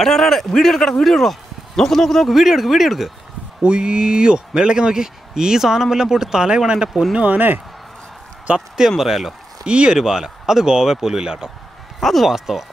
എടാ വീഡിയോ എടുക്കടാ വീഡിയോ എടുക്കോ നോക്ക് നോക്ക് നോക്ക് വീഡിയോ എടുക്ക് വീഡിയോ എടുക്ക്. ഉയ്യോ മേളിലേക്ക് നോക്കി. ഈ സാധനം വല്ലതും പോയിട്ട് തല വേണം എന്റെ പൊന്നു ആനേ. സത്യം പറയാലോ ഈ ഒരു പാലം അത് ഗോവ പോലും ഇല്ല അത് വാസ്തവം.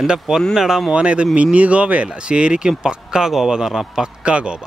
എന്റെ പൊന്നടാ മോനെ ഇത് മിനി ഗോവയല്ല ശരിക്കും പക്കാ ഗോവ എന്ന് പറഞ്ഞാൽ പക്കാ ഗോവ.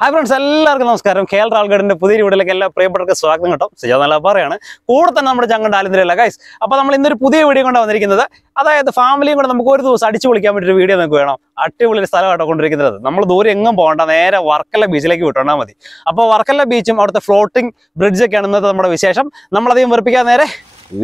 ഹായ് ഫ്രണ്ട്സ് എല്ലാവർക്കും നമസ്കാരം. കേരള ആൾഗഡിന്റെ പുതിയ വീഡിയോയിലേക്ക് എല്ലാ പ്രിയപ്പെട്ടവർക്ക് സ്വാഗതം കേട്ടോ. സുജാ നല്ല പറയാണ് കൂടെ തന്നെ നമ്മുടെ ചങ്ങണ്ട ആലിന്ദ്രല്ല ഗൈസ് അപ്പോൾ നമ്മൾ ഇന്നൊരു പുതിയ വീഡിയോ കൊണ്ട് വന്നിരിക്കുന്നത്. അതായത് ഫാമിലിയും കൂടെ നമുക്ക് ഒരു ദിവസം അടിച്ചു പൊളിക്കാൻ ഒരു വീഡിയോ നമുക്ക് വേണം. അടിപൊളി ഒരു സ്ഥലമായിട്ടോ കൊണ്ടിരിക്കുന്നത് നമ്മൾ ദൂരെ എങ്ങും പോകണ്ട നേരെ വർക്കല ബീച്ചിലേക്ക് വിട്ടോണ്ടാൽ മതി. അപ്പോൾ വർക്കല ബീച്ചും അവിടുത്തെ ഫ്ലോട്ടിംഗ് ബ്രിഡ്ജൊക്കെയാണ് ഇന്നത്തെ നമ്മുടെ വിശേഷം. നമ്മളധികം വെറുപ്പിക്കാൻ നേരെ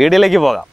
വീഡിയോയിലേക്ക് പോകാം.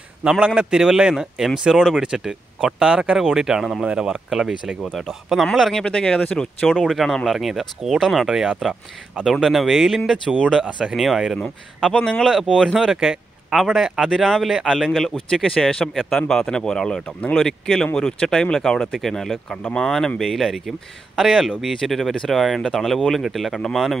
നമ്മളങ്ങനെ തിരുവല്ലയിൽ നിന്ന് എം സി റോഡ് പിടിച്ചിട്ട് കൊട്ടാരക്കര കൂടിയിട്ടാണ് നമ്മൾ നേരെ വർക്കല ബീച്ചിലേക്ക് പോകുന്നത് കേട്ടോ. അപ്പോൾ നമ്മൾ ഇറങ്ങിയപ്പോഴത്തേക്ക് ഏകദേശം ഒരു ഉച്ചയോട് കൂടിയിട്ടാണ് നമ്മൾ ഇറങ്ങിയത്. സ്കൂട്ടർ നാട്ടൊരു യാത്ര. അതുകൊണ്ട് തന്നെ വെയിലിന്റെ ചൂട് അസഹനീയമായിരുന്നു. അപ്പോൾ നിങ്ങൾ പോരുന്നവരൊക്കെ അവിടെ അതിരാവിലെ അല്ലെങ്കിൽ ഉച്ചയ്ക്ക് ശേഷം എത്താൻ പാകത്തിന് പോരാളൂ കേട്ടോ. നിങ്ങൾ ഒരിക്കലും ഒരു ഉച്ച ടൈമിലൊക്കെ അവിടെ എത്തിക്കഴിഞ്ഞാൽ കണ്ടമാനം വെയിലായിരിക്കും. അറിയാമല്ലോ ബീച്ചിന്റെ ഒരു പരിസരമായതുകൊണ്ട് തണൽ പോലും കിട്ടില്ല കണ്ടമാനം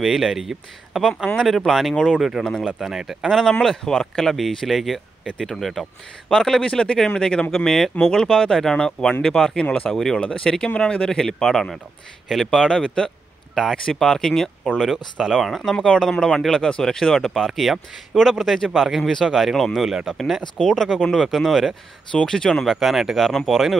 വെയിലായിരിക്കും. അപ്പം അങ്ങനെ ഒരു പ്ലാനിങ്ങോട് കൂടി വേണം നിങ്ങൾ എത്താനായിട്ട് അങ്ങനെ നമ്മൾ വർക്കല ബീച്ചിലേക്ക് എത്തിയിട്ടുണ്ട് കേട്ടോ. വർക്കല ബീച്ചിൽ എത്തിക്കഴിയുമ്പോഴത്തേക്ക് നമുക്ക് മേ മുകൾ ഭാഗത്തായിട്ടാണ് വണ്ടി പാർക്കിങ്ങിനുള്ള സൗകര്യമുള്ളത്. ശരിക്കും പറയുകയാണെങ്കിൽ ഇതൊരു ഹെലിപ്പാഡാണ് കേട്ടോ. ഹെലിപ്പാഡ് വിത്ത് ടാക്സി പാർക്കിംഗ് ഉള്ളൊരു സ്ഥലമാണ്. നമുക്ക് അവിടെ നമ്മുടെ വണ്ടികളൊക്കെ സുരക്ഷിതമായിട്ട് പാർക്ക് ചെയ്യാം. ഇവിടെ പ്രത്യേകിച്ച് പാർക്കിംഗ് ഫീസോ കാര്യങ്ങളോ ഒന്നുമില്ല കേട്ടോ. പിന്നെ സ്കൂട്ടറൊക്കെ കൊണ്ട് വെക്കുന്നവർ സൂക്ഷിച്ചു വേണം വെക്കാനായിട്ട്. കാരണം പുറകിന്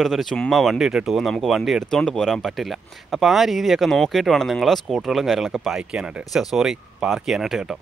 വരുന്നൊരു ചുമ്മാ വണ്ടി ഇട്ടിട്ട് പോകും നമുക്ക് വണ്ടി എടുത്തുകൊണ്ട് പോരാൻ പറ്റില്ല. അപ്പോൾ ആ രീതിയൊക്കെ നോക്കിയിട്ട് വേണം നിങ്ങൾ സ്കൂട്ടറുകളും കാര്യങ്ങളൊക്കെ പാക്ക് ചെയ്യാനായിട്ട് സോറി പാർക്ക് ചെയ്യാനായിട്ട് കേട്ടോ.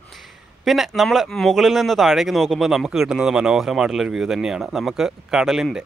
പിന്നെ നമ്മൾ മുകളിൽ നിന്ന് താഴേക്ക് നോക്കുമ്പോൾ നമുക്ക് കിട്ടുന്നത് മനോഹരമായിട്ടുള്ളൊരു വ്യൂ തന്നെയാണ്. നമുക്ക് കടലിന്റെ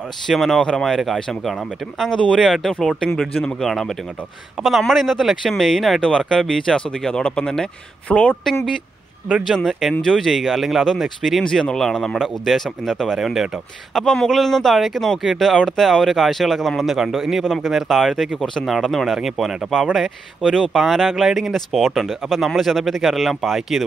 വശ്യമനോഹരമായൊരു കാഴ്ച നമുക്ക് കാണാൻ പറ്റും. അങ്ങ് ദൂരെയായിട്ട് ഫ്ലോട്ടിംഗ് ബ്രിഡ്ജ് നമുക്ക് കാണാൻ പറ്റും കേട്ടോ. അപ്പോൾ നമ്മുടെ ഇന്നത്തെ ലക്ഷ്യം മെയിനായിട്ട് വർക്കല ബീച്ച് ആസ്വദിക്കുക. അതോടൊപ്പം തന്നെ ഫ്ലോട്ടിംഗ് ബീ ബ്രിഡ്ജ് ഒന്ന് എൻജോയ് ചെയ്യുക. അല്ലെങ്കിൽ അതൊന്ന് എക്സ്പീരിയൻസ് ചെയ്യുക എന്നുള്ളതാണ് നമ്മുടെ ഉദ്ദേശം ഇന്നത്തെ വരവിന്റെ കേട്ടോ. അപ്പോൾ മുകളിൽ നിന്ന് താഴേക്ക് നോക്കിയിട്ട് അവിടുത്തെ ആ ഒരു കാഴ്ചകളൊക്കെ നമ്മളൊന്ന് കണ്ടു. ഇനിയിപ്പോൾ നമുക്ക് നേരെ താഴത്തേക്ക് കുറച്ച് നടന്ന് വേണം ഇറങ്ങി പോകാനായിട്ട് അപ്പോൾ അവിടെ ഒരു പാരാഗ്ലൈഡിങ്ങിന്റെ സ്പോട്ടുണ്ട് അപ്പോൾ നമ്മൾ ചെന്നപ്പോഴത്തേക്ക് അവരെല്ലാം പാക്ക് ചെയ്ത്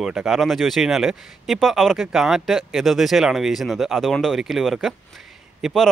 പോയിട്ട്. കാരണം എന്താ ചോദിച്ചു കഴിഞ്ഞാൽ ഇപ്പോൾ അവർക്ക് കാറ്റ് എതിർദിശയിലാണ് വീശുന്നത്. അതുകൊണ്ട് ഒരിക്കലും ഇവർക്ക് ഇപ്പോൾ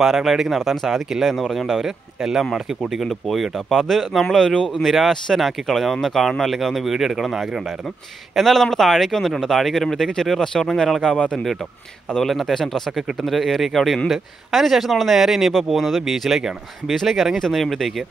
പാരാഗ്ലൈഡിങ് നടത്താൻ സാധിക്കില്ല എന്ന് പറഞ്ഞുകൊണ്ട് അവർ എല്ലാം മടക്കി കൂട്ടിക്കൊണ്ട് പോയി കേട്ടോ. അപ്പോൾ അത് നമ്മളൊരു നിരാശനാക്കി കളഞ്ഞു. ഒന്ന് കാണണം അല്ലെങ്കിൽ ഒന്ന് വീഡിയോ എടുക്കണം എന്ന് ആഗ്രഹം ഉണ്ടായിരുന്നു. എന്നാലും നമ്മൾ താഴേക്ക് വന്നിട്ടുണ്ട്. താഴേക്ക് വരുമ്പോഴത്തേക്ക് ചെറിയ റെസ്റ്റോറന്റും കാര്യങ്ങളൊക്കെ ആ ഭാഗത്തുണ്ട് കേട്ടോ. അതുപോലെ തന്നെ അത്യാവശ്യം ഡ്രസ്സൊക്കെ കിട്ടുന്നൊരു ഏരിയയൊക്കെ അവിടെ ഉണ്ട്. അതിനുശേഷം നമ്മൾ നേരെ ഇനിയിപ്പോൾ പോകുന്നത് ബീച്ചിലേക്കാണ്. ബീച്ചിലേക്ക് ഇറങ്ങി ചെന്ന് കഴിയുമ്പോഴത്തേക്ക്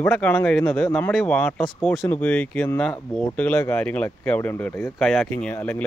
ഇവിടെ കാണാൻ കഴിയുന്നത് നമ്മുടെ ഈ വാട്ടർ സ്പോർട്സിന് ഉപയോഗിക്കുന്ന ബോട്ടുകൾ കാര്യങ്ങളൊക്കെ അവിടെ ഉണ്ട് കേട്ടോ. ഇത് കയാക്കിങ് അല്ലെങ്കിൽ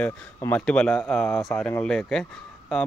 മറ്റു പല സാധനങ്ങളുടെയൊക്കെ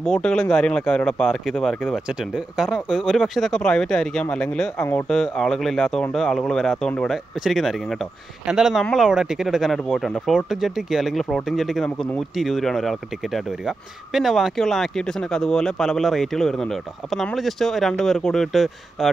ബോട്ടുകളും കാര്യങ്ങളൊക്കെ അവരവിടെ പാർക്ക് ചെയ്ത് പാർക്ക് ചെയ്ത് വെച്ചിട്ടുണ്ട്. കാരണം ഒരു പക്ഷേ ഇതൊക്കെ പ്രൈവറ്റ് ആയിരിക്കാം. അല്ലെങ്കിൽ അങ്ങോട്ട് ആളുകളില്ലാത്തതുകൊണ്ട് ആളുകൾ വരാത്തതുകൊണ്ട് ഇവിടെ വെച്ചിരിക്കുന്നതായിരിക്കും കേട്ടോ. എന്തായാലും നമ്മൾ അവിടെ ടിക്കറ്റ് എടുക്കാനായിട്ട് പോയിട്ടുണ്ട്. ഫ്ലോട്ട് ജെട്ടിക്ക് അല്ലെങ്കിൽ ഫ്ലോട്ടിംഗ് ജെട്ടിക്ക് നമുക്ക് നൂറ്റി ഇരുപത് രൂപയാണ് ഒരാൾക്ക് ടിക്കറ്റായിട്ട് വരിക. പിന്നെ ബാക്കിയുള്ള ആക്ടിവിറ്റീസിനൊക്കെ അതുപോലെ പല പല റേറ്റുകൾ വരുന്നുണ്ട് കേട്ടോ. അപ്പോൾ നമ്മൾ ജസ്റ്റ് രണ്ട് പേർ കൂടിയിട്ട്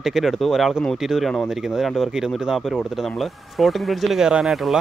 ടിക്കറ്റ് എടുത്തു. ഒരാൾക്ക് നൂറ്റി ഇരുപത് രൂപയാണ് വന്നിരിക്കുന്നത്. രണ്ട് പേർക്ക് ഇരുന്നൂറ്റി നാൽപ്പത് രൂപ കൊടുത്തിട്ട് നമ്മൾ ഫ്ലോട്ടിംഗ് ബ്രിഡ്ജിൽ കയറാനായിട്ടുള്ള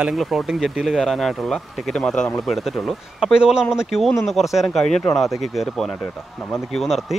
അല്ലെങ്കിൽ ഫ്ലോട്ടിംഗ് ജെട്ടിയിൽ കയറാനായിട്ടുള്ള ടിക്കറ്റ് മാത്രമേ നമ്മളിപ്പോൾ എടുത്തിട്ടുള്ളൂ. അപ്പോൾ ഇതുപോലെ നമ്മളൊന്ന് ക്യൂ നിന്ന് കുറച്ച് നേരം കഴിഞ്ഞിട്ട് വേണം അകത്തേക്ക് കയറി പോകാനായിട്ട് കേട്ടോ. നമ്മളൊന്ന് ക്യൂ നിർത്തി.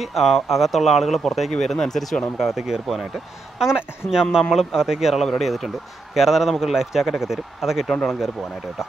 അകത്തുള്ള ആളുകൾ പുറത്തേക്ക് വരുന്നതനുസരിച്ച് വേണം നമുക്ക് അകത്തേക്ക് കയറി പോകാനായിട്ട്. അങ്ങനെ ഞാൻ നമ്മളും അകത്തേക്ക് കയറാനുള്ള പരിപാടി ചെയ്തിട്ടുണ്ട്. കയറാൻ നേരം നമുക്ക് ലൈഫ് ജാക്കറ്റ് ഒക്കെ തരും. അതൊക്കെ ഇട്ടുകൊണ്ട് വേണം കയറി പോകാനായിട്ട് കേട്ടോ.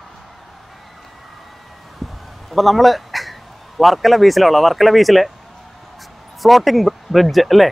അപ്പോൾ നമ്മൾ വർക്കല ബീച്ചിലുള്ള വർക്കല ബീച്ചിലെ ഫ്ലോട്ടിംഗ് ബ്രിഡ്ജ് അല്ലേ?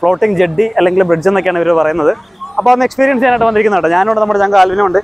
ഫ്ലോട്ടിംഗ് ജെഡ്ഡി അല്ലെങ്കിൽ ബ്രിഡ്ജ് എന്നൊക്കെയാണ് ഇവർ പറയുന്നത്. അപ്പോൾ അന്ന് എക്സ്പീരിയൻസ് ചെയ്യാനായിട്ട് വന്നിരിക്കുന്നുണ്ട് ഞാനിവിടെ നമ്മുടെ ഞങ്ങൾ ആൽവിനും ഉണ്ട്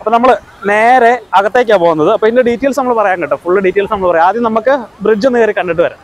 അപ്പോൾ നമ്മൾ നേരെ അകത്തേക്കാണ് പോകുന്നത്. അപ്പോൾ ഇതിന്റെ ഡീറ്റെയിൽസ് നമ്മൾ പറയാൻ കേട്ടോ. ഫുള്ള് ഡീറ്റെയിൽസ് നമ്മൾ പറയാം. ആദ്യം നമുക്ക് ബ്രിഡ്ജ് ഒന്ന് കയറി കണ്ടിട്ട് വരാം.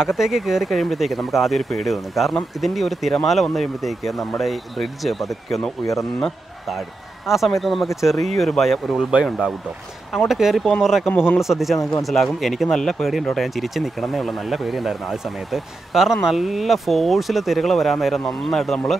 അകത്തേക്ക് കയറി കഴിയുമ്പോഴത്തേക്ക് നമുക്ക് ആദ്യം ഒരു പേടി തോന്നും. കാരണം ഇതിന്റെ ഒരു തിരമാല വന്നു കഴിയുമ്പോഴത്തേക്ക് നമ്മുടെ ബ്രിഡ്ജ് പതുക്കെ ഒന്ന് ഉയർന്ന് താഴും. ആ സമയത്ത് നമുക്ക് ചെറിയൊരു ഭയം ഒരു ഉൾഭയം ഉണ്ടാവും കേട്ടോ അങ്ങോട്ട് കയറി പോകുന്നവരുടെയൊക്കെ മുഖങ്ങൾ ശ്രദ്ധിച്ചാൽ നിങ്ങൾക്ക് മനസ്സിലാകും. എനിക്ക് നല്ല പേടിയുണ്ട് കേട്ടോ ഞാൻ ചിരിച്ച് നിൽക്കണമെന്നേ ഉള്ളൂ. നല്ല പേടിയുണ്ടായിരുന്നു ആ സമയത്ത്. കാരണം നല്ല ഫോഴ്സിൽ തിരകൾ വരാൻ നേരം നന്നായിട്ട് നമ്മൾ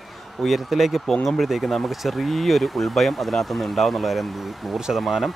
ഉയരത്തിലേക്ക് പൊങ്ങുമ്പോഴത്തേക്ക് നമുക്ക് ചെറിയൊരു ഉൾഭയം അതിനകത്തുനിന്ന് ഉണ്ടാവും എന്നുള്ള കാര്യം നൂറ് ശതമാനം.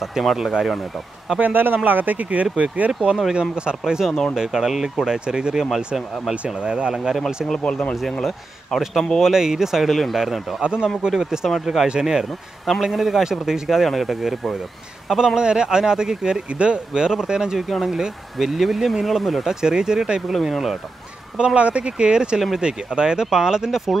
സത്യമായിട്ടുള്ള കാര്യമാണ് കേട്ടോ. അപ്പോൾ എന്തായാലും നമ്മൾ അകത്തേക്ക് കയറി പോയി. കയറി പോകുന്ന വഴിക്ക് നമുക്ക് സർപ്രൈസ് തന്നുകൊണ്ട് കടലിൽ കൂടെ ചെറിയ ചെറിയ മത്സ്യ മത്സ്യങ്ങൾ അതായത് അലങ്കാര മത്സ്യങ്ങൾ പോലത്തെ മത്സ്യങ്ങൾ അവിടെ ഇഷ്ടംപോലെ ഇരു സൈഡിലും ഉണ്ടായിരുന്നു കേട്ടോ. അത് നമുക്കൊരു വ്യത്യസ്തമായിട്ടൊരു കാഴ്ച തന്നെയായിരുന്നു. നമ്മളിങ്ങനെ ഒരു കാഴ്ച പ്രതീക്ഷിക്കാതെയാണ് കേട്ടോ കയറി പോയത്. അപ്പോൾ നമ്മൾ നേരെ അതിനകത്തേക്ക് കയറി ഇത് വേറെ പ്രത്യേകം ചോദിക്കുകയാണെങ്കിൽ വലിയ വലിയ മീനുകളൊന്നുമില്ല കേട്ടോ. ചെറിയ ചെറിയ ടൈപ്പുകൾ മീനുകൾ കേട്ടോ. അപ്പോൾ നമ്മൾ അകത്തേക്ക് കയറി ചെല്ലുമ്പോഴത്തേക്ക് അതായത് പാലത്തിന്റെ ഫുൾ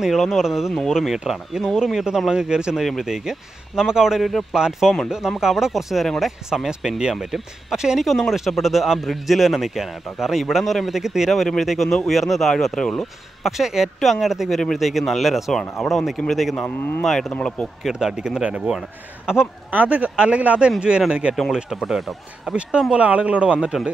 നീളം എന്ന് പറയുന്നത് നൂറ് മീറ്ററാണ് ഈ നൂറ് മീറ്റർ നമ്മൾ നമ്മളങ്ങ് കയറി ചെന്ന് കഴിയുമ്പോഴത്തേക്ക് നമുക്ക് അവിടെ ഒരു പ്ലാറ്റ്ഫോം ഉണ്ട്. നമുക്ക് അവിടെ കുറച്ച് നേരം കൂടെ സമയം സ്പെൻഡ് ചെയ്യാൻ പറ്റും. പക്ഷേ എനിക്കൊന്നും കൂടെ ഇഷ്ടപ്പെട്ടത് ആ ബ്രിഡ്ജിൽ തന്നെ നിൽക്കാനാട്ടോ കാരണം ഇവിടെ എന്ന് പറയുമ്പോഴത്തേക്ക് തിര വരുമ്പോഴത്തേക്ക് ഒന്ന് ഉയർന്ന് താഴും അത്രേ ഉള്ളൂ. പക്ഷേ ഏറ്റവും അങ്ങടത്തേക്ക് വരുമ്പോഴത്തേക്ക് നല്ല രസമാണ്. അവിടെ വന്ന് നിൽക്കുമ്പോഴത്തേക്ക് നന്നായിട്ട് നമ്മളെ പൊക്കിയെടുത്ത് അടിക്കുന്നൊരു അനുഭവമാണ്. അപ്പം അത് അല്ലെങ്കിൽ അത് എൻജോയ് ചെയ്യാനാണ് എനിക്ക് ഏറ്റവും കൂടുതൽ ഇഷ്ടപ്പെട്ട കേട്ടോ. അപ്പോൾ ഇഷ്ടം പോലെ ആളുകൾ ഇവിടെ വന്നിട്ടുണ്ട്.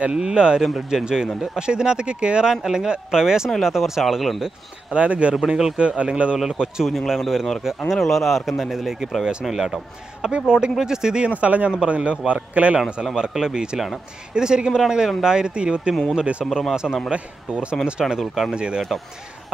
എല്ലാവരും ബ്രിഡ്ജ് എൻജോയ് ചെയ്യുന്നുണ്ട്. പക്ഷേ ഇതിനകത്തേക്ക് കയറാൻ അല്ലെങ്കിൽ പ്രവേശനമില്ലാത്ത കുറച്ച് ആളുകളുണ്ട്. അതായത് ഗർഭിണികൾക്ക് അല്ലെങ്കിൽ അതുപോലെ കൊച്ചു കുഞ്ഞുങ്ങളെ കൊണ്ട് വരുന്നവർക്ക് അങ്ങനെയുള്ളവർ ആർക്കും തന്നെ ഇതിലേക്ക് പ്രവേശനമില്ല കേട്ടോ. അപ്പോൾ ഈ ഫ്ലോട്ടിംഗ് ബ്രിഡ്ജ് സ്ഥിതി ചെയ്യുന്ന സ്ഥലം ഞാൻ പറഞ്ഞല്ലോ വർക്കലയിലാണ്. സ്ഥലം വർക്കല ബീച്ചിലാണ്. ഇത് ശരിക്കും പറയുകയാണെങ്കിൽ രണ്ടായിരത്തി ഇരുപത്തി മൂന്ന് ഡിസംബർ മാസം നമ്മുടെ ടൂറിസം മിനിസ്റ്ററാണ് ഇത് ഉദ്ഘാടനം ചെയ്തത് കേട്ടോ.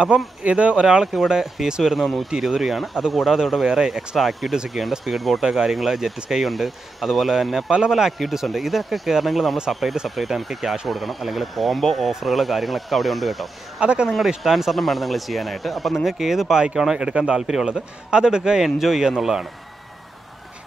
അപ്പം ഇത് ഒരാൾക്ക് ഇവിടെ ഫീസ് വരുന്നത് നൂറ്റി ഇരുപത് രൂപയാണ്. അതുകൂടാതെ ഇവിടെ വേറെ എക്സ്ട്രാ ആക്ടിവിറ്റീസ് ഒക്കെ ഉണ്ട്. സ്പീഡ് ബോട്ട് കാര്യങ്ങൾ ജെറ്റ് സ്കൈ ഉണ്ട്. അതുപോലെ തന്നെ പല പല ആക്ടിവിറ്റീസ് ഉണ്ട്. ഇതൊക്കെ കയറണമെങ്കിൽ നമ്മൾ സെപ്പറേറ്റ് സെപ്പറേറ്റ് നമുക്ക് ക്യാഷ് കൊടുക്കണം. അല്ലെങ്കിൽ കോംബോ ഓഫറുകൾ കാര്യങ്ങളൊക്കെ അവിടെ ഉണ്ട് കേട്ടോ. അതൊക്കെ നിങ്ങളുടെ ഇഷ്ടാനുസരണം വേണം നിങ്ങൾ ചെയ്യാനായിട്ട്. അപ്പം നിങ്ങൾക്ക് ഏത് പായ്ക്കാണോ എടുക്കാൻ താല്പര്യമുള്ളത് അതെടുക്കുക എൻജോയ് ചെയ്യുക എന്നുള്ളതാണ്.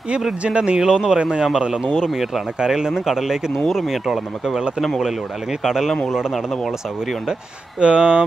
ഈ ബ്രിഡ്ജിന്റെ നീളം എന്ന് പറയുന്നത് ഞാൻ പറഞ്ഞല്ലോ നൂറ് മീറ്ററാണ് കരയിൽ നിന്നും കടലിലേക്ക് നൂറ് മീറ്ററോളം നമുക്ക് വെള്ളത്തിന് മുകളിലൂടെ അല്ലെങ്കിൽ കടലിന് മുകളിലൂടെ നടന്നു പോകാനുള്ള സൗകര്യമുണ്ട്.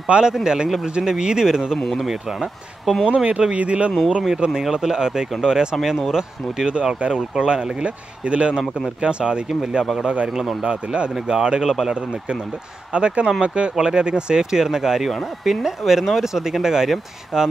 പാലത്തിന്റെ അല്ലെങ്കിൽ ബ്രിഡ്ജിന്റെ വീതി വരുന്നത് മൂന്ന് മീറ്ററാണ് അപ്പോൾ മൂന്ന് മീറ്റർ വീതിയിൽ നൂറ് മീറ്റർ നീളത്തിൽ അകത്തേക്കുണ്ട്. ഒരേ സമയം നൂറ് നൂറ്റി ഇരുപത് ആൾക്കാരെ ഉൾക്കൊള്ളാൻ അല്ലെങ്കിൽ ഇതിൽ നമുക്ക് നിൽക്കാൻ സാധിക്കും. വലിയ അപകടമോ കാര്യങ്ങളൊന്നും ഉണ്ടാകത്തില്ല. അതിന് ഗാർഡുകൾ പലയിടത്തും നിൽക്കുന്നുണ്ട്. അതൊക്കെ നമുക്ക് വളരെയധികം സേഫ്റ്റി തരുന്ന കാര്യമാണ്. പിന്നെ വരുന്നവർ ശ്രദ്ധിക്കേണ്ട കാര്യം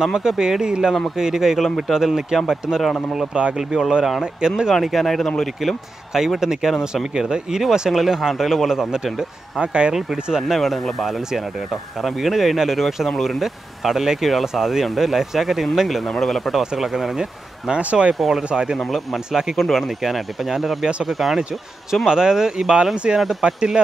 നമുക്ക് പേടിയില്ല നമുക്ക് ഇരു കൈകളും വിട്ട് അതിൽ നിൽക്കാൻ പറ്റുന്നവരാണ്. നമ്മൾ പ്രാഗൽഭ്യമുള്ളവരാണ്. എന്ന് കാണിക്കാനായിട്ട് നമ്മൾ ഒരിക്കലും കൈവിട്ട് നിൽക്കാനൊന്നും ശ്രമിക്കരുത്. ഇരുവശങ്ങളിലും ഹാൻഡ് റെയിൽ പോലെ തന്നിട്ടുണ്ട്. ആ കയറിൽ പിടിച്ച് തന്നെ വേണം നിങ്ങൾ ബാലൻസ് ചെയ്യാനായിട്ട് കേട്ടോ. കാരണം വീണ് കഴിഞ്ഞാൽ ഒരുപക്ഷെ നമ്മൾ ഉരുണ്ട് കടലിലേക്ക് വീഴാനുള്ള സാധ്യതയുണ്ട്. ലൈഫ് ജാക്കറ്റ് ഉണ്ടെങ്കിലും നമ്മുടെ വിലപ്പെട്ട വസ്തുക്കളൊക്കെ നിറഞ്ഞ് നാശമായി പോകാനുള്ളൊരു സാധ്യത നമ്മൾ മനസ്സിലാക്കിക്കൊണ്ട് വേണം നിൽക്കാനായിട്ട്. ഇപ്പോൾ ഞാനൊരു അഭ്യാസമൊക്കെ കാണിച്ചു. ചുമ്മാ അതായത് ഈ ബാലൻസ് ചെയ്യാനായിട്ട് പറ്റില്ല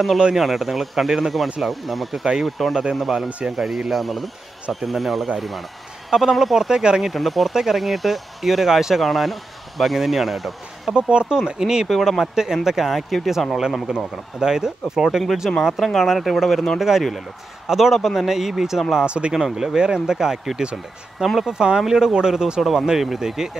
എന്നുള്ളത് തന്നെയാണ് കേട്ടോ. നിങ്ങൾ കണ്ടിരുന്നൊക്കെ മനസ്സിലാവും. നമുക്ക് കൈ വിട്ടുകൊണ്ട് അതേ നിന്ന് ബാലൻസ് ചെയ്യാൻ കഴിയില്ല എന്നുള്ളതും സത്യം തന്നെയുള്ള കാര്യമാണ്. അപ്പോൾ നമ്മൾ പുറത്തേക്ക് ഇറങ്ങിയിട്ടുണ്ട്. പുറത്തേക്ക് ഇറങ്ങിയിട്ട് ഈ ഒരു കാഴ്ച കാണാനും ഭംഗി തന്നെയാണ് കേട്ടോ. അപ്പോൾ പുറത്തുനിന്ന് ഇനി ഇപ്പോൾ ഇവിടെ മറ്റ് എന്തൊക്കെ ആക്ടിവിറ്റീസ് ആണുള്ളത് നമുക്ക് നോക്കണം. അതായത് ഫ്ലോട്ടിംഗ് ബ്രിഡ്ജ് മാത്രം കാണാനായിട്ട് ഇവിടെ വരുന്നതുകൊണ്ട് കാര്യമില്ലല്ലോ. അതോടൊപ്പം തന്നെ ഈ ബീച്ച് നമ്മൾ ആസ്വദിക്കണമെങ്കിൽ വേറെ എന്തൊക്കെ ആക്ടിവിറ്റീസ് ഉണ്ട്? നമ്മളിപ്പോൾ ഫാമിലിയുടെ കൂടെ ഒരു ദിവസം ഇവിടെ വന്നു കഴിയുമ്പോഴത്തേക്ക്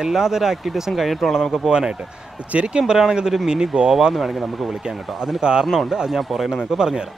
എല്ലാതരം ആക്ടിവിറ്റീസും കഴിഞ്ഞിട്ടുള്ള നമുക്ക് പോകാനായിട്ട്. ശരിക്കും പറയുകയാണെങ്കിൽ ഇതൊരു മിനി ഗോവ എന്ന് വേണമെങ്കിൽ നമുക്ക് വിളിക്കാൻ കേട്ടോ. അതിന് കാരണമുണ്ട് അത് ഞാൻ പുറകെ നിങ്ങൾക്ക് പറഞ്ഞുതരാം.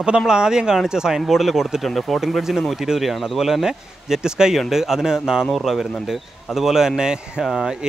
അപ്പോൾ നമ്മൾ ആദ്യം കാണിച്ച സൈൻ ബോർഡിൽ കൊടുത്തിട്ടുണ്ട്. ഫ്ലോട്ടിംഗ് ബ്രിഡ്ജിന് നൂറ്റി ഇരുപത് രൂപയാണ്. അതുപോലെ തന്നെ ജെറ്റ് സ്കൈ ഉണ്ട്. അതിന് നാനൂറ് രൂപ വരുന്നുണ്ട്. അതുപോലെ തന്നെ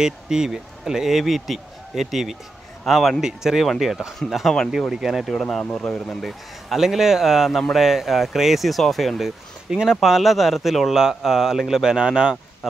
എ ടി വി അല്ലേ A V T A T V ആ വണ്ടി ചെറിയ വണ്ടി കേട്ടോ. ആ വണ്ടി ഓടിക്കാനായിട്ട് ഇവിടെ നാനൂറ് രൂപ വരുന്നുണ്ട്. അല്ലെങ്കിൽ നമ്മുടെ ക്രേസി സോഫയുണ്ട് ഇങ്ങനെ പല തരത്തിലുള്ള അല്ലെങ്കിൽ ബനാന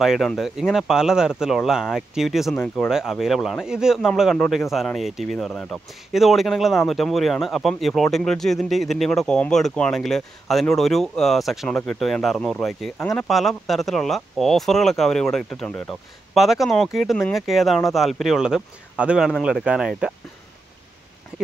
റൈഡ് ഉണ്ട് ഇങ്ങനെ പലതരത്തിലുള്ള ആക്ടിവിറ്റീസ് നിങ്ങൾക്ക് ഇവിടെ അവൈലബിൾ ആണ്. ഇത് നമ്മൾ കണ്ടുകൊണ്ടിരിക്കുന്ന സാധനമാണ് എ ടി വി എന്ന് പറയുന്നത് കേട്ടോ. ഇത് ഓടിക്കണമെങ്കിൽ നാനൂറ്റമ്പത് രൂപയാണ്. അപ്പം ഈ ഫ്ലോട്ടിംഗ് ബ്രിഡ്ജ് ഇതിന്റെ ഇതിന്റെയും കൂടെ കോംബോ എടുക്കുവാണെങ്കിൽ അതിന്റെ കൂടെ ഒരു സെക്ഷൻ കൂടെ കിട്ടുകയുണ്ട് അറുന്നൂറ് രൂപയ്ക്ക്. അങ്ങനെ പല തരത്തിലുള്ള ഓഫറുകളൊക്കെ അവർ ഇവിടെ ഇട്ടിട്ടുണ്ട് കേട്ടോ. അപ്പോൾ അതൊക്കെ നോക്കിയിട്ട് നിങ്ങൾക്ക് ഏതാണോ താല്പര്യമുള്ളത് അത് വേണം നിങ്ങൾ എടുക്കാനായിട്ട്.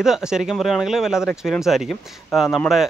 ഇത് ശരിക്കും പറയുകയാണെങ്കിൽ വല്ലാത്തൊരു എക്സ്പീരിയൻസ് ആയിരിക്കും. നമ്മുടെ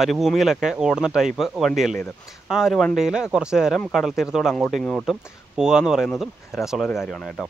മരുഭൂമിയിലൊക്കെ ഓടുന്ന ടൈപ്പ് വണ്ടിയല്ലേ ഇത്. ആ ഒരു വണ്ടിയിൽ കുറച്ച് നേരം കടൽ തീരത്തോട് അങ്ങോട്ടും ഇങ്ങോട്ടും പോകുക എന്ന് പറയുന്നതും രസമുള്ളൊരു കാര്യമാണ് കേട്ടോ.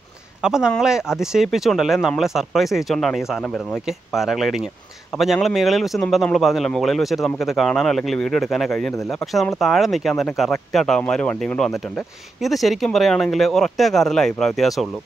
അപ്പോൾ നമ്മളെ അതിശയിപ്പിച്ചുകൊണ്ടല്ലേ നമ്മളെ സർപ്രൈസ് ചെയ്യിച്ചുകൊണ്ടാണ് ഈ സാധനം വരുന്നത്. Okay paragliding. അപ്പോൾ ഞങ്ങൾ മുകളിൽ വെച്ച് മുമ്പേ നമ്മൾ പറഞ്ഞില്ല മുകളിൽ വെച്ചിട്ട് നമുക്കിത് കാണാനോ അല്ലെങ്കിൽ വീഡിയോ എടുക്കാനോ കഴിഞ്ഞിരുന്നില്ല. പക്ഷേ നമ്മൾ താഴെ നിൽക്കാൻ തന്നെ കറക്റ്റായിട്ട് അവന്മാർ വണ്ടിയും കൊണ്ട് വന്നിട്ടുണ്ട്. ഇത് ശരിക്കും പറയുകയാണെങ്കിൽ ഒരൊറ്റ കാര്യത്തിലെ അഭിപ്രായ വ്യത്യാസമുള്ളൂ.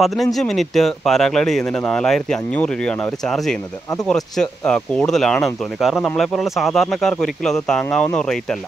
പതിനഞ്ച് മിനിറ്റ് പാരാഗ്ലൈഡ് ചെയ്യുന്നതിന് നാലായിരത്തി അഞ്ഞൂറ് രൂപയാണ് അവർ ചാർജ് ചെയ്യുന്നത്. അത് കുറച്ച് കൂടുതലാണെന്ന് തോന്നി. കാരണം നമ്മളെപ്പോലുള്ള സാധാരണക്കാർക്ക് ഒരിക്കലും അത് താങ്ങാവുന്ന ഒരു റേറ്റ് അല്ല.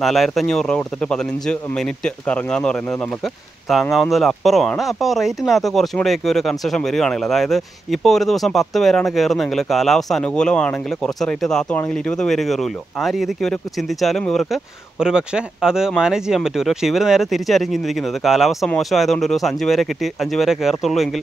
നാലായിരത്തി അഞ്ഞൂറ് രൂപ കൊടുത്തിട്ട് പതിനഞ്ച് മിനിറ്റ് കറങ്ങുക എന്ന് പറയുന്നത് നമുക്ക് താങ്ങാവുന്നതിലപ്പുറമാണ് അപ്പോൾ റേറ്റിനകത്ത് കുറച്ചും കൂടെയൊക്കെ ഒരു കൺസെഷൻ വരികയാണെങ്കിൽ അതായത് ഇപ്പോൾ ഒരു ദിവസം പത്ത് പേരാണ് കയറുന്നതെങ്കിൽ കാലാവസ്ഥ അനുകൂലമാണെങ്കിൽ കുറച്ച് റേറ്റ് താത്തുവാണെങ്കിൽ ഇരുപത് പേര് കയറുമല്ലോ. ആ രീതിക്ക് ഇവർ ചിന്തിച്ചാലും ഇവർക്ക് ഒരു പക്ഷേ അത് മാനേജ് ചെയ്യാൻ പറ്റും. ഒരു പക്ഷേ ഇവർ നേരെ തിരിച്ചായിരിക്കും ചിന്തിക്കുന്നത് കാലാവസ്ഥ മോശമായതുകൊണ്ട് ഒരു ദിവസം അഞ്ച് പേരെ കിട്ടി അഞ്ച് പേരെ കയറത്തുള്ളൂ എങ്കിൽ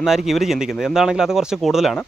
എന്നായിരിക്കും ഇവർ ചിന്തിക്കുന്നത്. എന്താണെങ്കിലും അത് കുറച്ച് കൂടുതലാണ്.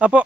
അപ്പോൾ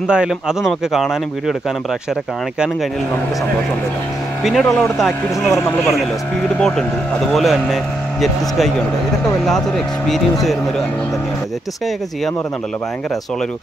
എന്തായാലും അത് നമുക്ക് കാണാനും വീഡിയോ എടുക്കാനും പ്രേക്ഷകരെ കാണിക്കാനും കഴിഞ്ഞാൽ നമുക്ക് സന്തോഷമുണ്ടല്ലോ പിന്നീടുള്ള അവിടുത്തെ ആക്ടിവിറ്റീസ് എന്ന് പറഞ്ഞാൽ നമ്മൾ പറഞ്ഞല്ലോ സ്പീഡ് ബോട്ട് ഉണ്ട്. അതുപോലെ തന്നെ ജെറ്റ് സ്കൈ ഉണ്ട്. ഇതൊക്കെ വല്ലാത്തൊരു എക്സ്പീരിയൻസ് തരുന്നൊരു അനുഭവം തന്നെയാണ്. ജെറ്റ് സ്കൈ ഒക്കെ ചെയ്യാന്ന് പറയുന്നുണ്ടല്ലോ ഭയങ്കര രസമുള്ളൊരു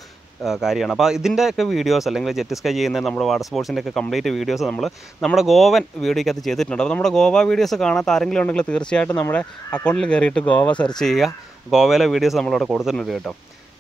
കാര്യമാണ്. അപ്പോൾ ഇതിന്റെയൊക്കെ വീഡിയോസ് അല്ലെങ്കിൽ ജെറ്റ് സ്കൈ ചെയ്യുന്ന നമ്മുടെ വാട്ടർ സ്പോർട്സിന്റെ ഒക്കെ കംപ്ലീറ്റ് വീഡിയോസ് നമ്മൾ നമ്മുടെ ഗോവൻ വീഡിയോയ്ക്കകത്ത് ചെയ്തിട്ടുണ്ട്. അപ്പോൾ നമ്മുടെ ഗോവ വീഡിയോസ് കാണാത്ത ആരെങ്കിലും ഉണ്ടെങ്കിൽ തീർച്ചയായിട്ടും നമ്മുടെ അക്കൗണ്ടിൽ കയറിയിട്ട് ഗോവ സെർച്ച് ചെയ്യുക. ഗോവയിലെ വീഡിയോസ് നമ്മളവിടെ കൊടുത്തിട്ടുണ്ട് കേട്ടോ.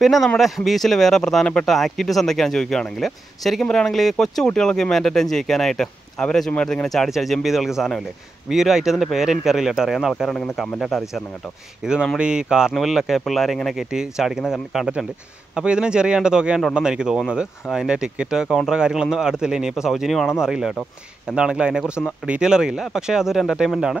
പിന്നെ നമ്മുടെ ബീച്ചിൽ വേറെ പ്രധാനപ്പെട്ട ആക്ടിവിറ്റീസ് എന്തൊക്കെയാണെന്ന് ചോദിക്കുകയാണെങ്കിൽ ശരിക്കും പറയുകയാണെങ്കിൽ കൊച്ചു കുട്ടികളൊക്കെ എന്റർടൈൻ ചെയ്യിക്കാനായിട്ട് അവരെ ചുമ്മാ എടുത്ത് ഇങ്ങനെ ചാടി ചാടി ജമ്പ് ചെയ്ത് കളിക്കുന്ന സാധനമല്ലേ? ഈ ഒരു ഐറ്റത്തിന്റെ പേര് എനിക്കറിയില്ല കേട്ടോ. അറിയാവുന്ന ആൾക്കാരുണ്ടെങ്കിൽ കമന്റായിട്ട് അറിയിച്ചു തരണം കേട്ടോ. ഇത് നമ്മുടെ ഈ കാർണിവലിലൊക്കെ പിള്ളേരെ ഇങ്ങനെ കയറ്റി ചാടിക്കുന്ന കണ്ടിട്ടുണ്ട്. അപ്പോൾ ഇതിന് ചെറിയ രണ്ട് തുകയാണ്ടുണ്ടെന്ന് എനിക്ക് തോന്നുന്നത്. അതിന്റെ ടിക്കറ്റ് കൗണ്ടർ കാര്യങ്ങളൊന്നും അടുത്തില്ല. ഇനിയിപ്പോൾ സൗജന്യമാണെന്ന് അറിയില്ല കേട്ടോ. എന്താണെങ്കിലും അതിനെക്കുറിച്ചൊന്നും ഡീറ്റെയിൽ അറിയില്ല. പക്ഷേ അതൊരു എന്റർടൈൻമെന്റ് ആണ്.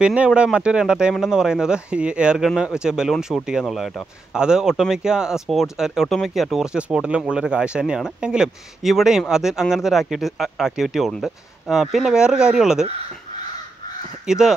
പിന്നെ ഇവിടെ മറ്റൊരു എന്റർടൈൻമെന്റ് എന്ന് പറയുന്നത് ഈ എയർ ഗണ്ണ് വെച്ച് ബലൂൺ ഷൂട്ട് ചെയ്യുക എന്നുള്ളത് കേട്ടോ. അത് ഒട്ടുമിക്ക സ്പോർട്സ് ഒട്ടുമിക്ക ടൂറിസ്റ്റ് സ്പോട്ടിലും ഉള്ളൊരു കാഴ്ച തന്നെയാണ്. എങ്കിലും ഇവിടെയും അത് അങ്ങനത്തെ ഒരു ആക്ടിവിറ്റി ആക്ടിവിറ്റി ഉണ്ട്. പിന്നെ വേറൊരു കാര്യമുള്ളത്. ഇത്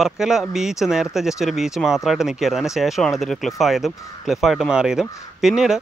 വർക്കല ബീച്ച് നേരത്തെ ജസ്റ്റ് ഒരു ബീച്ച് മാത്രമായിട്ട് നിൽക്കുകയായിരുന്നു. അതിന് ശേഷമാണ് ഇതൊരു ക്ലിഫായതും ക്ലിഫായിട്ട് മാറിയതും. പിന്നീട്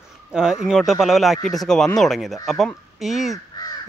ഇങ്ങോട്ട് പല പല ആക്ടിവിറ്റീസ് ഒക്കെ വന്നു തുടങ്ങിയത്. അപ്പം ഈ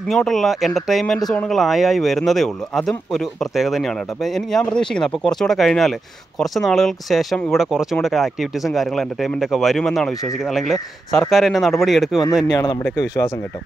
ഇങ്ങോട്ടുള്ള എന്റർടൈൻമെന്റ് സോണുകളായി വരുന്നതേ ഉള്ളൂ. അതും ഒരു പ്രത്യേകത തന്നെയാണ് കേട്ടോ. അപ്പോൾ എനിക്ക് ഞാൻ പ്രതീക്ഷിക്കുന്നത് അപ്പോൾ കുറച്ചുകൂടെ കഴിഞ്ഞാൽ കുറച്ച് നാളുകൾക്ക് ശേഷം ഇവിടെ കുറച്ചും കൂടെ ആക്ടിവിറ്റീസും കാര്യങ്ങളും എന്റർടൈൻമെന്റൊക്കെ വരുമെന്നാണ് വിശ്വസിക്കുന്നത്. അല്ലെങ്കിൽ സർക്കാർ തന്നെ നടപടി എടുക്കുമെന്ന് തന്നെയാണ് നമ്മുടെയൊക്കെ വിശ്വാസം കേട്ടോ.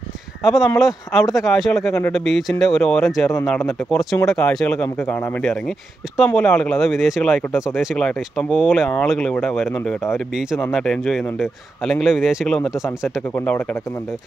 അപ്പോൾ നമ്മൾ അവിടുത്തെ കാഴ്ചകളൊക്കെ കണ്ടിട്ട് ബീച്ചിന്റെ ഒരു ഓരം ചേർന്ന് നടന്നിട്ട് കുറച്ചും കൂടെ കാഴ്ചകളൊക്കെ നമുക്ക് കാണാൻ വേണ്ടി ഇറങ്ങി. ഇഷ്ടംപോലെ ആളുകൾ അത് വിദേശികളായിക്കോട്ടെ സ്വദേശികളായിട്ട് ഇഷ്ടംപോലെ ആളുകൾ ഇവിടെ വരുന്നുണ്ട് കേട്ടോ. അവർ ബീച്ച് നന്നായിട്ട് എൻജോയ് ചെയ്യുന്നുണ്ട്. അല്ലെങ്കിൽ വിദേശികൾ വന്നിട്ട് സൺസെറ്റ് ഒക്കെ കൊണ്ട് അവിടെ കിടക്കുന്നുണ്ട്.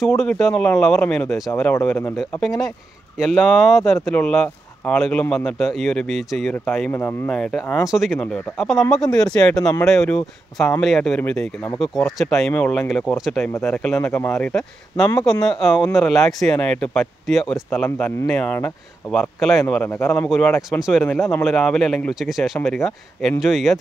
ചൂട് കിട്ടുക എന്നുള്ളതാണല്ലോ അവരുടെ മെയിൻ ഉദ്ദേശം. അവരവിടെ വരുന്നുണ്ട്. അപ്പോൾ ഇങ്ങനെ എല്ലാ തരത്തിലുള്ള ആളുകളും വന്നിട്ട് ഈ ഒരു ബീച്ച് ഈ ഒരു ടൈം നന്നായിട്ട് ആസ്വദിക്കുന്നുണ്ട് കേട്ടോ. അപ്പോൾ നമുക്കും തീർച്ചയായിട്ടും നമ്മുടെ ഒരു ഫാമിലി ആയിട്ട് വരുമ്പോഴത്തേക്കും നമുക്ക് കുറച്ച് ടൈമേ ഉള്ളെങ്കിൽ കുറച്ച് ടൈം തിരക്കിൽ നിന്നൊക്കെ മാറിയിട്ട് നമുക്കൊന്ന് ഒന്ന് റിലാക്സ് ചെയ്യാനായിട്ട് പറ്റിയ ഒരു സ്ഥലം തന്നെയാണ് വർക്കല എന്ന് പറയുന്നത്. കാരണം നമുക്ക് ഒരുപാട് എക്സ്പെൻസ് വരുന്നില്ല. നമ്മൾ രാവിലെ അല്ലെങ്കിൽ ഉച്ചയ്ക്ക് ശേഷം വരിക എൻജോയ് ചെയ്യുക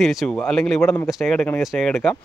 തിരിച്ചു പോവുക. അല്ലെങ്കിൽ ഇവിടെ നമുക്ക് സ്റ്റേ എടുക്കണമെങ്കിൽ സ്റ്റേ എടുക്കാം.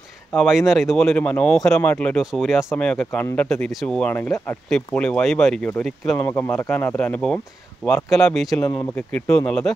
വൈകുന്നേരം ഇതുപോലൊരു മനോഹരമായിട്ടുള്ളൊരു സൂര്യാസ്തമയമൊക്കെ കണ്ടിട്ട് തിരിച്ചു പോവുകയാണെങ്കിൽ അടിപൊളി വൈബായിരിക്കും കേട്ടോ. ഒരിക്കലും നമുക്ക് മറക്കാനാത്തൊരു അനുഭവം വർക്കല ബീച്ചിൽ നിന്ന് നമുക്ക് കിട്ടും എന്നുള്ളത്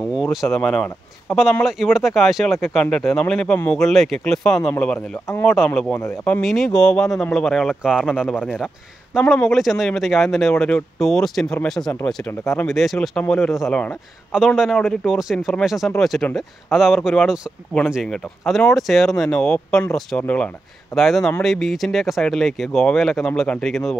നൂറ് ശതമാനമാണ്. അപ്പോൾ നമ്മൾ ഇവിടുത്തെ കാഴ്ചകളൊക്കെ കണ്ടിട്ട് നമ്മളിനിപ്പോൾ മുകളിലേക്ക് ക്ലിഫാന്ന് നമ്മൾ പറഞ്ഞല്ലോ അങ്ങോട്ടാണ് നമ്മൾ പോകുന്നത്. അപ്പോൾ മിനി ഗോവ എന്ന് നമ്മൾ പറയാനുള്ള കാരണം എന്താണെന്ന് പറഞ്ഞുതരാം. നമ്മൾ മുകളിൽ ചെന്ന് കഴിയുമ്പോഴത്തേക്ക് ആദ്യം തന്നെ അവിടെ ഒരു ടൂറിസ്റ്റ് ഇൻഫർമേഷൻ സെന്റർ വെച്ചിട്ടുണ്ട്. കാരണം വിദേശികൾ ഇഷ്ടം പോലെ വരുന്ന സ്ഥലമാണ്. അതുകൊണ്ട് തന്നെ അവിടെ ഒരു ടൂറിസ്റ്റ് ഇൻഫർമേഷൻ സെന്റർ വെച്ചിട്ടുണ്ട്. അത് അവർക്ക് ഒരുപാട് ഗുണം ചെയ്യും കേട്ടോ. അതിനോട് ചേർന്ന് തന്നെ ഓപ്പൺ റെസ്റ്റോറന്റുകളാണ് അതായത് നമ്മുടെ ഈ ബീച്ചിന്റെയൊക്കെ സൈഡിലേക്ക് ഗോവയിലൊക്കെ നമ്മൾ കണ്ടിരിക്കുന്നത്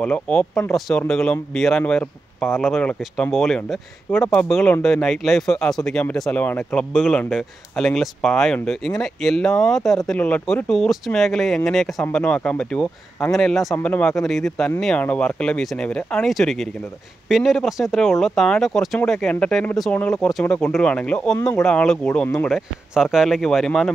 പോലെ ഓപ്പൺ റെസ്റ്റോറന്റുകളും ബിയർ ആൻഡ് വയർ പാർലറുകളൊക്കെ ഇഷ്ടം പോലെയുണ്ട്. ഇവിടെ പബ്ബുകളുണ്ട് നൈറ്റ് ലൈഫ് ആസ്വദിക്കാൻ പറ്റിയ സ്ഥലമാണ്. ക്ലബ്ബുകളുണ്ട് അല്ലെങ്കിൽ സ്പാ ഉണ്ട് ഇങ്ങനെ എല്ലാ തരത്തിലുള്ള ഒരു ടൂറിസ്റ്റ് മേഖലയെ എങ്ങനെയൊക്കെ സമ്പന്നമാക്കാൻ പറ്റുമോ അങ്ങനെ എല്ലാം സമ്പന്നമാക്കുന്ന രീതി തന്നെയാണ് വർക്കല ബീച്ചിനെ ഇവർ അണിയിച്ചൊരുക്കിയിരിക്കുന്നത്. പിന്നെ ഒരു പ്രശ്നം ഇത്രയേ ഉള്ളൂ താഴെ കുറച്ചും കൂടെയൊക്കെ എന്റർടൈൻമെന്റ് സോണുകൾ കുറച്ചും കൂടെ കൊണ്ടുവരുവാണെങ്കിൽ ഒന്നും കൂടെ ആൾ കൂടും ഒന്നും കൂടെ സർക്കാരിലേക്ക് വരുമാനം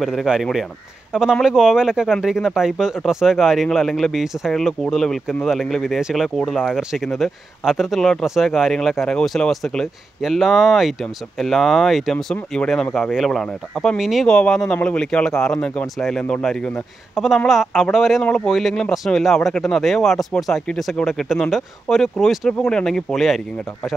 വരുന്നൊരു കാര്യം കൂടിയാണ്. അപ്പോൾ നമ്മൾ ഗോവയിലൊക്കെ കണ്ടിരിക്കുന്ന ടൈപ്പ് ഡ്രസ്സ് കാര്യങ്ങൾ അല്ലെങ്കിൽ ബീച്ച് സൈഡിൽ കൂടുതൽ വിൽക്കുന്നത് അല്ലെങ്കിൽ വിദേശികളെ കൂടുതൽ ആകർഷിക്കുന്നത് അത്തരത്തിലുള്ള ഡ്രസ്സ് കാര്യങ്ങൾ കരകൗശല വസ്തുക്കൾ എല്ലാ ഐറ്റംസും എല്ലാ ഐറ്റംസും ഇവിടെ നമുക്ക് അവൈലബിൾ ആണ് കേട്ടോ. അപ്പോൾ മിനി ഗോവ എന്ന് നമ്മൾ വിളിക്കാനുള്ള കാരണം നിങ്ങൾക്ക് മനസ്സിലായില്ല എന്തുകൊണ്ടായിരിക്കും എന്ന് അപ്പോൾ നമ്മൾ അവിടെ വരെ നമ്മൾ പോയില്ലെങ്കിലും പ്രശ്നമില്ല അവിടെ കിട്ടുന്ന അതേ വാട്ടർ സ്പോർട്സ് ആക്ടിവിറ്റീസ് ഒക്കെ ഇവിടെ കിട്ടുന്നുണ്ട്. ഒരു ക്രൂയിസ് ട്രിപ്പും കൂടി ഉണ്ടെങ്കിൽ പൊളിയായിരിക്കും കേട്ടോ. പക്ഷേ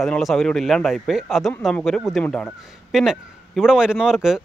അതിനുള്ള സൗകര്യം ഇവിടെ ഇല്ലാണ്ടായിപ്പോയി. അതും നമുക്കൊരു ബുദ്ധിമുട്ടാണ്. പിന്നെ ഇവിടെ വരുന്നവർക്ക്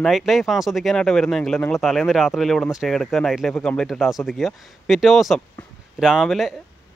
നൈറ്റ് ലൈഫ് ആസ്വദിക്കാനായിട്ട് വരുന്നതെങ്കിൽ നിങ്ങൾ തലേന്ന് രാത്രിയിൽ ഇവിടെ നിന്ന് സ്റ്റേ എടുക്കുക. നൈറ്റ് ലൈഫ് കംപ്ലീറ്റ് ആയിട്ട് ആസ്വദിക്കുക. പിറ്റേ ദിവസം രാവിലെ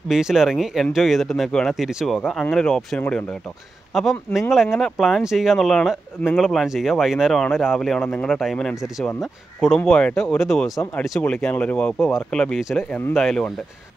ബീച്ചിലിറങ്ങി എൻജോയ് ചെയ്തിട്ട് നിങ്ങൾക്ക് വേണേൽ തിരിച്ചു പോകാം. അങ്ങനെ ഒരു ഓപ്ഷനും കൂടി ഉണ്ട് കേട്ടോ. അപ്പം നിങ്ങൾ എങ്ങനെ പ്ലാൻ ചെയ്യുക എന്നുള്ളതാണ് നിങ്ങൾ പ്ലാൻ ചെയ്യുക. വൈകുന്നേരമാണോ രാവിലെയാണോ നിങ്ങളുടെ ടൈമിനനുസരിച്ച് വന്ന് കുടുംബമായിട്ട് ഒരു ദിവസം അടിച്ചു പൊളിക്കാനുള്ളൊരു വകുപ്പ് വർക്കല ബീച്ചിൽ എന്തായാലും ഉണ്ട്.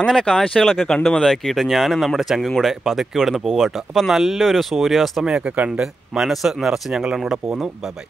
അങ്ങനെ കാഴ്ചകളൊക്കെ കണ്ടു മതാക്കിയിട്ട് ഞാനും നമ്മുടെ ചങ്കും കൂടെ പതുക്കെ ഇവിടെ നിന്ന് പോകുക കേട്ടോ. അപ്പം നല്ലൊരു സൂര്യാസ്തമയമൊക്കെ കണ്ട് മനസ്സ് നിറച്ച് ഞങ്ങളുടെ കൂടെ പോകുന്നു ബൈ ബൈ.